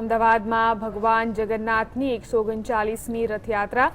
અમદાવાદમાં ભગવાન જગન્નાથની એકસો ઓગણચાલીસમી રથયાત્રા.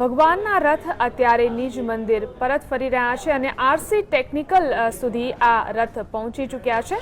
ભગવાનના રથ અત્યારે નિજ મંદિર પરત ફરી રહ્યા છે અને આરસી ટેકનિકલ સુધી આ રથ પહોંચી ચૂક્યા છે.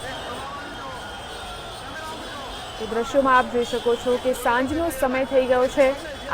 તો દ્રશ્યોમાં આપ જોઈ શકો છો કે સાંજનો સમય થઈ ગયો છે.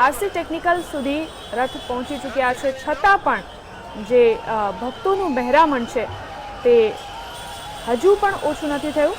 આરસી ટેકનિકલ સુધી રથ પહોંચી ચૂક્યા છે. છતાં પણ જે ભક્તોનું બહેરામણ છે તે હજુ પણ ઓછું નથી થયું.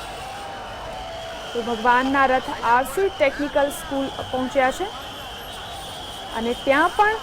તો ભગવાનના રથ આરસી ટેકનિકલ સ્કૂલ પહોંચ્યા છે. અને ત્યાં પણ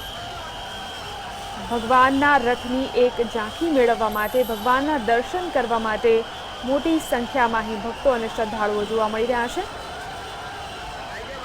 ભગવાનના રથની એક ઝાંખી મેળવવા માટે, ભગવાનના દર્શન કરવા માટે મોટી સંખ્યામાં અહીં ભક્તો અને શ્રદ્ધાળુઓ જોવા મળી રહ્યા છે.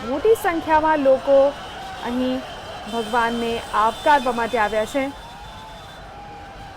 મોટી સંખ્યામાં લોકો અહીં ભગવાનને આવકારવા માટે આવ્યા છે.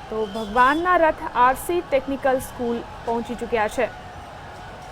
તો ભગવાનના રથ આરસી ટેકનિકલ સ્કૂલ પહોંચી ચૂક્યા છે.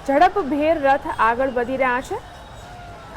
ઝડપભેર રથ આગળ વધી રહ્યા છે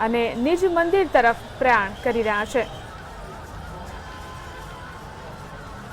અને નિજ મંદિર તરફ પ્રયાણ કરી રહ્યા છે.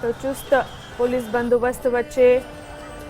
તો ચુસ્ત પોલીસ બંદોબસ્ત વચ્ચે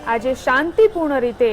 આજે શાંતિપૂર્ણ રીતે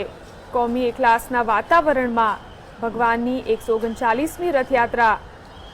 કોમી ક્લાસના વાતાવરણમાં ભગવાનની એકસો ઓગણચાલીસમી રથયાત્રા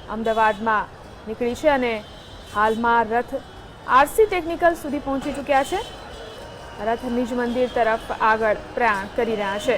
અમદાવાદમાં નીકળી છે અને હાલમાં રથ આરસી ટેકનિકલ સુધી પહોંચી ચૂક્યા છે. રથ નિજ મંદિર તરફ આગળ પ્રયાણ કરી રહ્યા છે.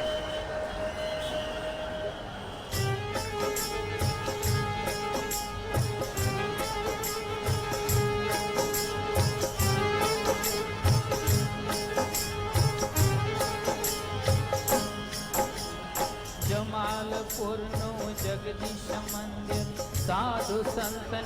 જમાલપુરનું જગદીશ મંદિર સાધુ સંતને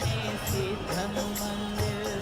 સિદ્ધનું મંદિર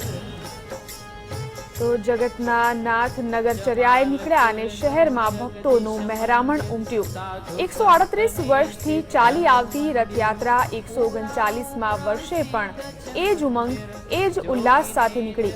તો જગતના નાથ નગરચર્યાએ નીકળ્યા અને શહેરમાં ભક્તોનું મહેરામણ ઉમટ્યું. એકસો આડત્રીસ વર્ષથી ચાલી આવતી રથયાત્રા એકસો ઓગણચાલીસમાં વર્ષે પણ એ જ ઉમંગ, એ જ ઉલ્લાસ સાથે નીકળી.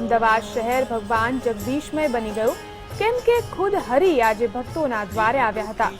અમદાવાદ શહેર ભગવાન જગદીશમય બની ગયું. કેમ કે ખુદ હરિ આજે ભક્તોના દ્વારે આવ્યા હતા.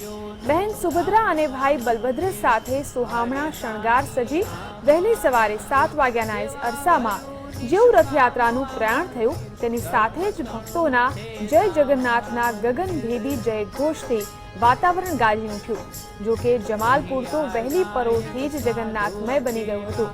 બહેન સુભદ્રા અને ભાઈ બલભદ્ર સાથે સુહામણા શણગાર સજી વહેલી સવારે સાત વાગ્યાના અરસામાં જેવું રથયાત્રાનું પ્રયાણ થયું, તેની સાથે જ ભક્તોના જય જગન્નાથના ગગનભેદી જય ઘોષથી વાતાવરણ ગાજી ઉઠ્યું. જો કે જમાલપુર તો વહેલી પરોઢથી જ જગન્નાથમય બની ગયું હતું.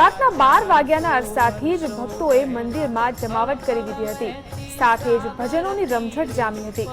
રાતના બાર વાગ્યાના અરસાથી જ ભક્તોએ મંદિરમાં જમાવટ કરી દીધી હતી. સાથે જ ભજનોની રમઝટ જામી હતી.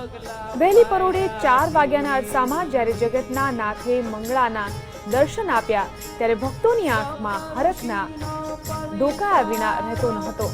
વહેલી પરોઢે ચાર વાગ્યાના અરસામાં જ્યારે જગતના નાથે મંગળાના દર્શન આપ્યા, ત્યારે ભક્તોની આંખમાં હરખના ડોકા વિના રહેતો ન હતો.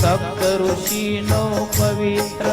સપ્ત ઋષિનો પવિત્ર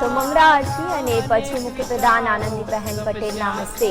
તો મંગળા અને પછી મુક્તદાન આનંદી બહેન પટેલના હસ્તે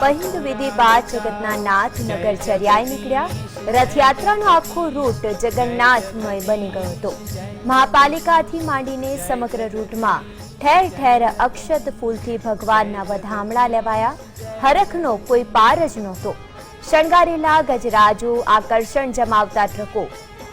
પહિંદ વિધિ બાદ જગતના નાથ નગરચર્યાએ નીકળ્યા. રથયાત્રાનો આખો રૂટ જગન્નાથમય બની ગયો હતો. મહાપાલિકાથી માંડીને સમગ્ર રૂટમાં ઠેર ઠેર અક્ષત ફૂલથી ભગવાનના વધામણા લેવાયા. હરખનો કોઈ પાર જ નહોતો. શણગારેલા ગજરાજો, આકર્ષણ જમાવતા ટ્રકો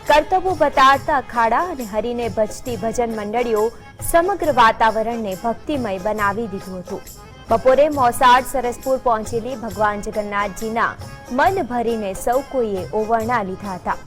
કર્તવ્યો બતાડતા અખાડા અને હરિને ભજતી ભજન મંડળીઓ સમગ્ર વાતાવરણને ભક્તિમય બનાવી દીધું હતું. બપોરે મોસાળ સરસપુર પહોંચેલી ભગવાન જગન્નાથજીના મન ભરીને સૌ કોઈએ ઓવરણા લીધા હતા.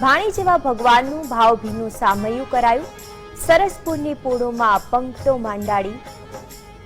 ભાણી જેવા ભગવાનનું ભાવભીનું સામયું કરાયું. સરસપુરની પૂળોમાં પંક્તો માંડાડી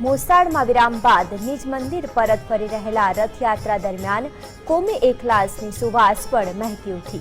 મોસાળમાં વિરામ બાદ નિજ મંદિર પરત ફરી રહેલા રથયાત્રા દરમિયાન કોમી એકલાસની સુવાસ પણ મહેકી ઉઠી.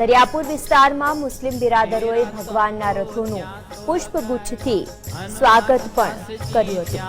દરિયાપુર વિસ્તારમાં મુસ્લિમ બિરાદરોએ ભગવાનના રથોનું પુષ્પગુચ્છથી સ્વાગત પણ કર્યું હતું.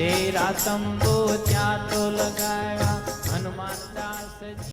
તેરા તંબુ ત્યાં તો લગાયા, હનુમાન